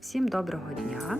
Всім доброго дня!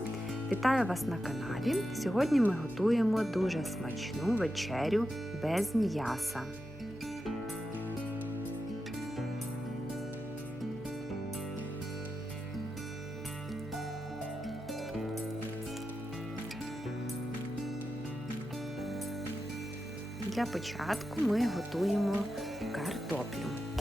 Вітаю вас на каналі. Сьогодні ми готуємо дуже смачну вечерю без м'яса. Для початку ми готуємо картоплю.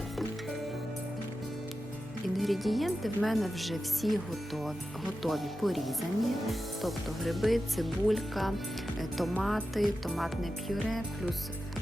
Інгредієнти в мене вже всі готові, готові порізані, тобто гриби, цибулька, е, томати, томатне пюре, плюс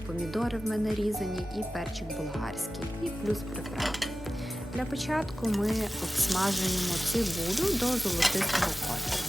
помідори в мене різані і перчик болгарський, і плюс приправи. Для початку ми обсмажуємо цибулю до золотистого кольору.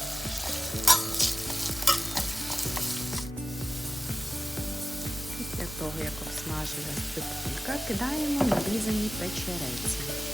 Після того, як обсмажилась цибулька, кидаємо нарізані печериці.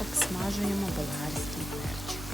Обсмажуємо болгарський перчик.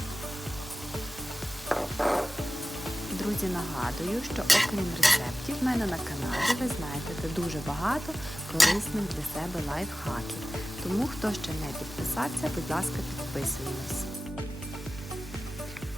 Друзі, нагадую, що окрім рецептів в мене на каналі ви знайдете дуже багато корисних для себе лайфхаків. Тому, хто ще не підписався, будь ласка, підписуємось.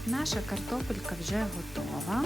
Наша картопелька вже готова.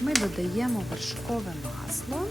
Ми додаємо вершкове масло.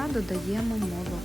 Та додаємо молоко.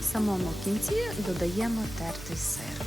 В самому кінці додаємо тертий сир.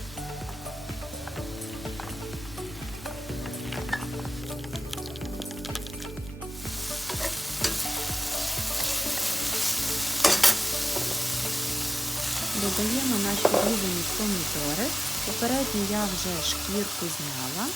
Додаємо наші різані помідори. Попередньо я вже шкірку зняла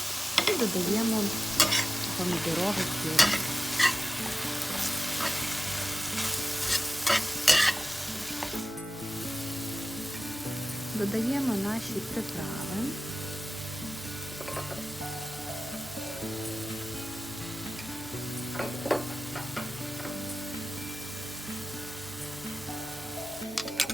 і додаємо помідорове пюре. Додаємо наші приправи.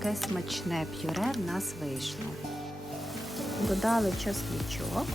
Таке смачне пюре в нас вийшло. Додали чесничок.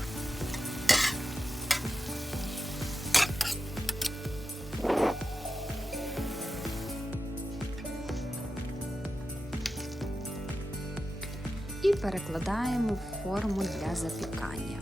І перекладаємо в форму для запікання.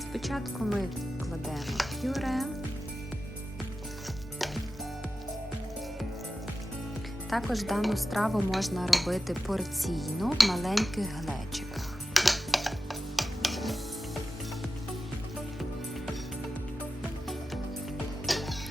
Спочатку ми кладемо Також дану страву можна робити порційно в маленьких глечиках.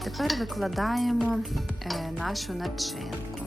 Тепер викладаємо е, нашу начинку.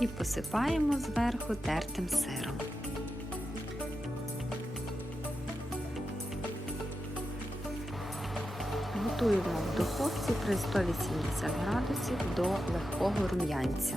І посипаємо зверху тертим сиром. Готуємо в духовці при 180 градусів до легкого рум'янця.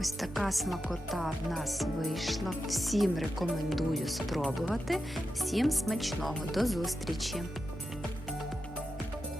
Ось така смакота в нас вийшла. Всім рекомендую спробувати. Всім смачного! До зустрічі!